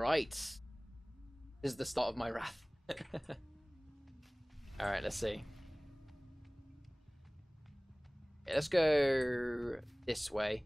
Alright. This is the start of my wrath. Alright, let's see. Yeah, let's go this way.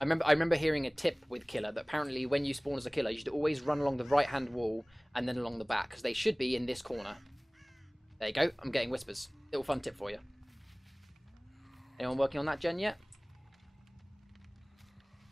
I remember I remember hearing a tip with killer that apparently when you spawn as a killer, you should always run along the right hand wall and then along the back because they should be in this corner. There you go. I'm getting whispers. Little fun tip for you. Anyone working on that gen yet?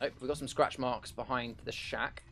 Nope, we've got some scratch marks behind the shack.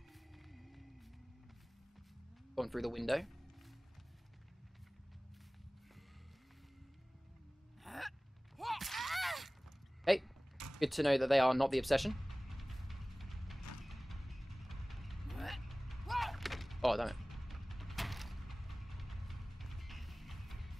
Gone through the window. Hey, good to know that they are not the obsession. Oh, damn it.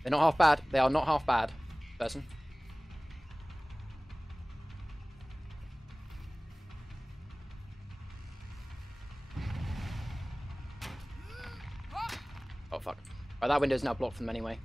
They're not half bad. They are not half bad, person. Right, that window's now blocked from them anyway.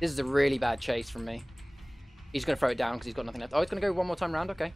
This is a really bad chase from me. He's going to throw it down because he's got nothing left. Oh, he's going to go one more time round? Okay.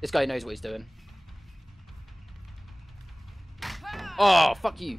This guy knows what he's doing. Oh, fuck you.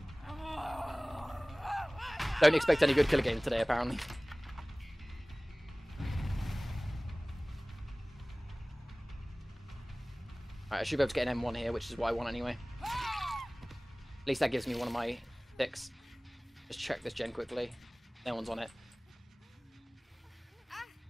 Don't expect any good killer games today, apparently. Alright, I should be able to get an M1 here, which is what I want anyway. At least that gives me one of my sticks. Just check this gen quickly. No one's on it.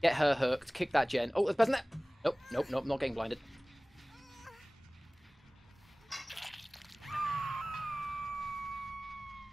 Get her hooked. Kick that gen. Oh, there's person there. Nope, nope, nope. Not getting blinded.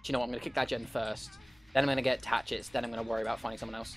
Do you know what? I'm going to kick that gen first. Then I'm going to get hatchets. Then I'm going to worry about finding someone else.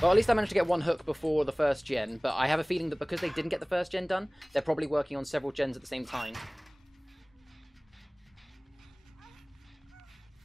Well, at least I managed to get one hook before the first gen. But I have a feeling that because they didn't get the first gen done, they're probably working on several gens at the same time.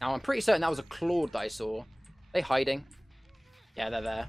Now, I'm pretty certain that was a Claude that I saw. Are they hiding? Yeah, they're there.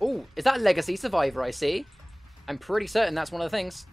Oh, is that Legacy Survivor I see? I'm pretty certain that's one of the things.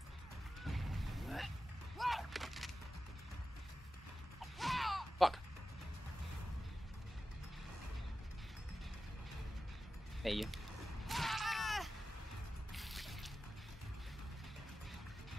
Fuck. Hey, you.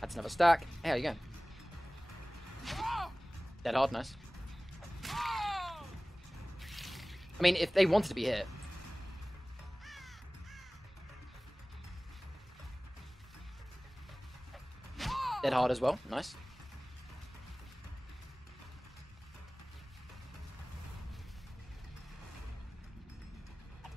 That's another stack. Hey, how you going? Dead hard, nice. I mean, if they wanted to be hit. Dead hard as well. Nice.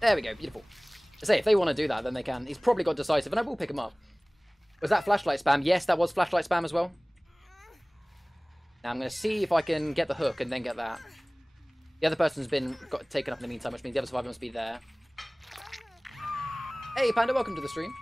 There we go. Beautiful. I say, if they want to do that, then they can. He's probably got decisive, and I will pick him up. Was that flashlight spam? Yes, that was flashlight spam as well. Now I'm going to see if I can get the hook and then get that. The other person's been got taken up in the meantime, which means the other survivor must be there. Hey, Panda, welcome to the stream.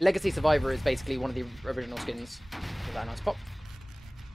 Legacy Survivor is basically one of the original skins. Give that a nice pop.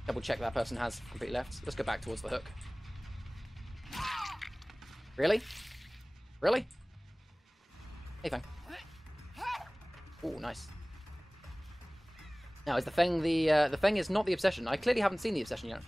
Double check that person has completely left. Let's go back towards the hook. Really? Really? Hey, Fang. Oh, nice. Now, is the Feng the... Uh, the Feng is not the Obsession. I clearly haven't seen the Obsession yet.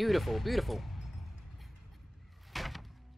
Beautiful, beautiful.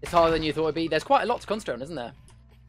It's harder than you thought it'd be. There's quite a lot to concentrate on, isn't there?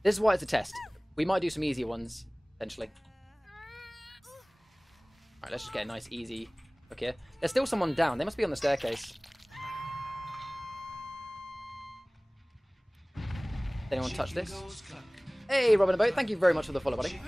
This is why it's a test. We might do some easier ones, eventually. Alright, let's just get a nice, easy look here. There's still someone down. They must be on the staircase. Anyone touch this? Hey, Robin Boat, thank you very much for the follow, buddy.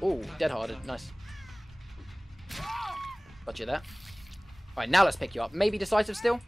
Oh, dead harded. Nice. Got you there. Alright, now let's pick you up. Maybe decisive still?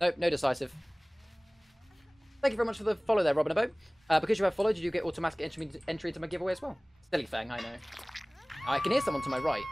Nope, no decisive. Thank you very much for the follow there, Robin Boat. Uh, because you have followed, you get automatic entry, entry into my giveaway as well? Silly Fang, I know. I can hear someone to my right.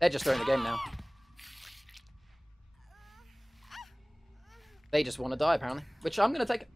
They're just throwing the game now. They just want to die, apparently. Which I'm going to take.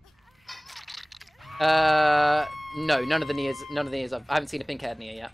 Uh, no, none of the Neas, none of the Neas, I haven't seen a pink-haired Nea yet.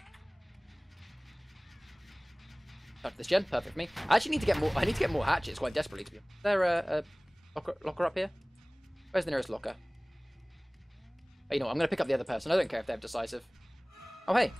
Touch this gen, perfect for me. I actually need to get more, I need to get more hatchets quite desperately, to be. Is there a, a locker, locker up here? Where's the nearest locker? Oh, you know what, I'm going to pick up the other person. I don't care if they have decisive. Oh, hey.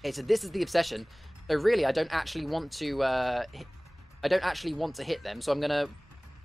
Okay, so this is the obsession. So really, I don't actually want to. Uh, hit, I don't actually want to hit them. So I'm gonna.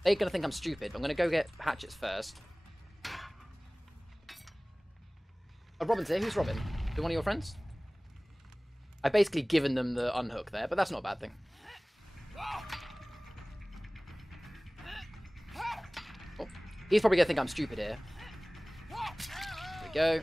They're gonna think I'm stupid. I'm gonna go get hatchets first. Oh, Robin's here. Who's Robin? Is one of your friends? I've basically given them the unhook there, but that's not a bad thing. Oh, he's probably gonna think I'm stupid here. There we go.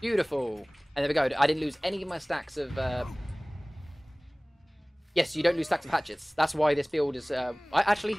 Beautiful. And there we go. I didn't lose any of my stacks of... Uh... Yes, you don't lose stacks of hatchets. That's why this build is... Uh... I actually...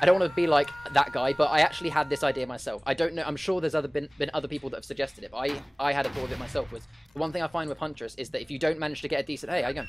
I don't want to be like that guy, but I actually had this idea myself. I don't know. I'm sure there's other been, been other people that have suggested it, but I, I had a thought of it myself. Was the one thing I find with Huntress is that if you don't manage to get a decent... Hey, how you going?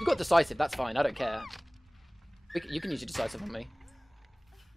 You got decisive. That's fine. I don't care. Can, you can use your decisive on me.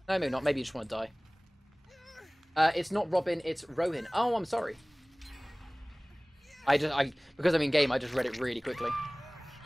No, maybe not. Maybe you just want to die. Uh, it's not Robin, it's Rohin. Oh, I'm sorry. I just, I, because I'm in game, I just read it really quickly.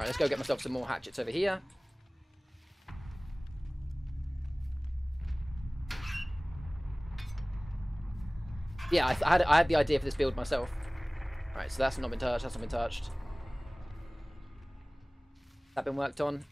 Alright, let's go get myself some more hatchets over here. Yeah, I, I, had, I had the idea for this build myself. Alright, so that's not been touched, that's not been touched. That been worked on?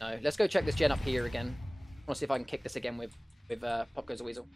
No. Let's go check this gen up here again. I want to see if I can kick this again with, with uh, Pop Goes the Weasel.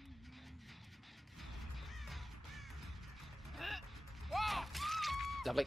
Lovely.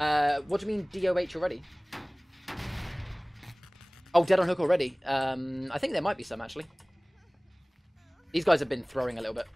Uh, what do you mean DOH already? Oh, dead on hook already. Um, I think there might be some, actually. These guys have been throwing a little bit.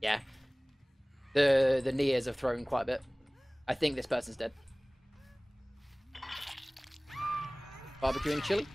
Yeah. The the Neas have thrown quite a bit. I think this person's dead. Barbecuing chili.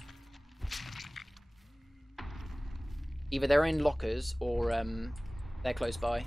Either they're in lockers or um, they're close by.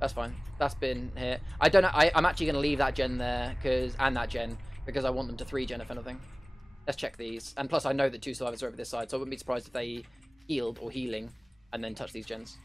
That's fine. That's been here. I don't know. I, I'm actually going to leave that gen there because and that gen because I want them to three gen if anything. Let's check these. And plus, I know that two survivors are over this side, so I wouldn't be surprised if they healed or healing and then touch these gens.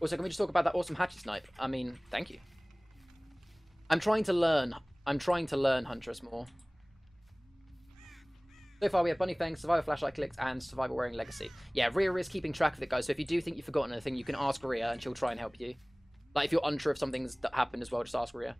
Also, can we just talk about that awesome hatchet snipe? I mean, thank you. I'm trying to learn. I'm trying to learn Huntress more. So far, we have Bunny Fang, Survivor Flashlight Clicks, and Survivor Wearing Legacy. Yeah, Rhea is keeping track of it, guys. So if you do think you've forgotten anything, you can ask Rhea, and she'll try and help you. Like, if you're unsure of something's that happened as well, just ask Rhea.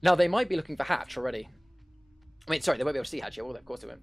Now, they might be looking for Hatch already. I mean, sorry, they won't be able to see Hatch yet, will they? Of course they won't.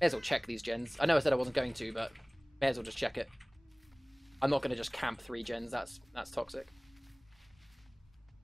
May as well check these gens. I know I said I wasn't going to, but may as well just check it. I'm not going to just camp three gens. That's that's toxic.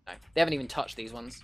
No, they haven't even touched these ones.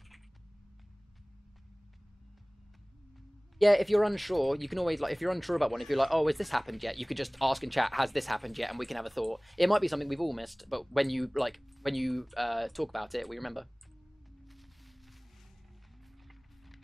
Yeah, if you're unsure, you can always like if you're unsure about one, if you're like, oh, has this happened yet? You could just ask in chat, has this happened yet? And we can have a thought. It might be something we've all missed, but when you like when you uh, talk about it, we remember.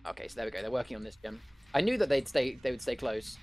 Okay, so there we go. They're working on this gen. I knew that they'd stay. They would stay close.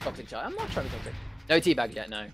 Toxic child. I'm not trying to toxic. No teabag yet. No.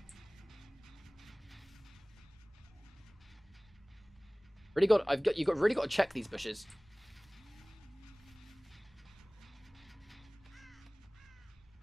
Really got. I've got. You got. Really got to check these bushes.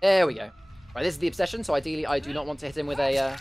There we go. Right, this is the obsession, so ideally I do not want to hit him with a... Uh,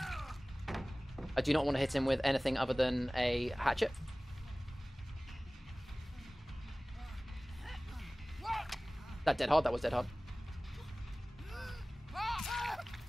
I do not want to hit him with anything other than a hatchet. That dead hard, that was dead hard.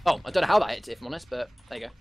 Oh, I don't know how that hit, if I'm honest, but there you go.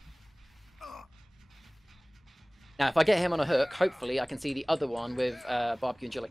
Now, if I get him on a hook, hopefully I can see the other one with uh, barbecue and chili.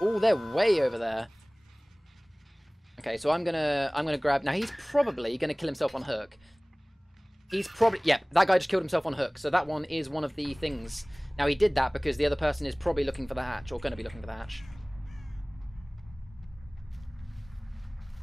Oh, they're way over there. Okay, so I'm gonna I'm gonna grab. Now he's probably gonna kill himself on hook. He's probably yeah. That guy just killed himself on hook. So that one is one of the things. Now he did that because the other person is probably looking for the hatch or going to be looking for the hatch.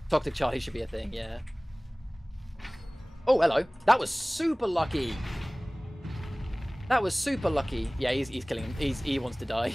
Toxic Charlie should be a thing, yeah. Oh, hello. That was super lucky. That was super lucky. Yeah, he's, he's killing him. He's, he wants to die.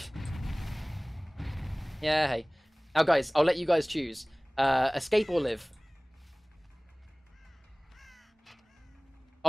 yeah, hey. Now, guys, I'll let you guys choose. Uh, escape or live?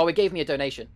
Oh, he gave me a donation.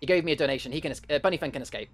He gave me a donation. He can. Uh, Bunny Fang can escape.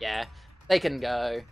Yeah, they can go.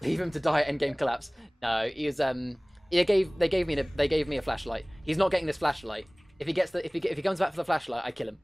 Leave him to die at endgame collapse. No, he was um. He gave they gave me a, they gave me a flashlight. He's not getting this flashlight. If he gets the if he if he comes back for the flashlight, I kill him.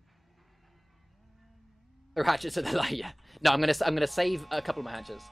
The hatchets are the light. Yeah. No, I'm gonna I'm gonna save a couple of my hatchets.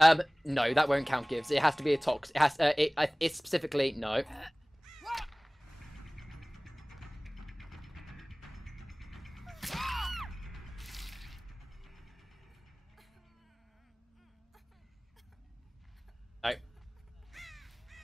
Um, no, that won't count gives. It has to be a tox. It has. Uh, it. Uh, it's specifically no. No.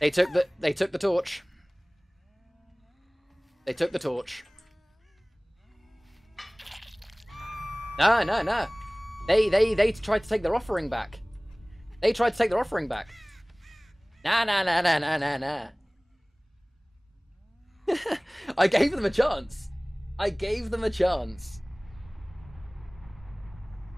They took the. They took the torch. They took the torch. No, no, no. They, they, they tried to take their offering back. They tried to take their offering back. Nah, nah, nah, nah, nah, nah, nah. I gave them a chance. I gave them a chance.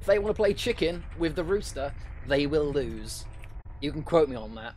If they want to play chicken with the rooster, they will lose. You can quote me on that.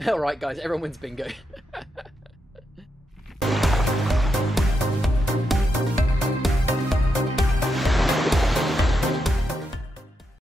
Alright, guys, everyone wins bingo.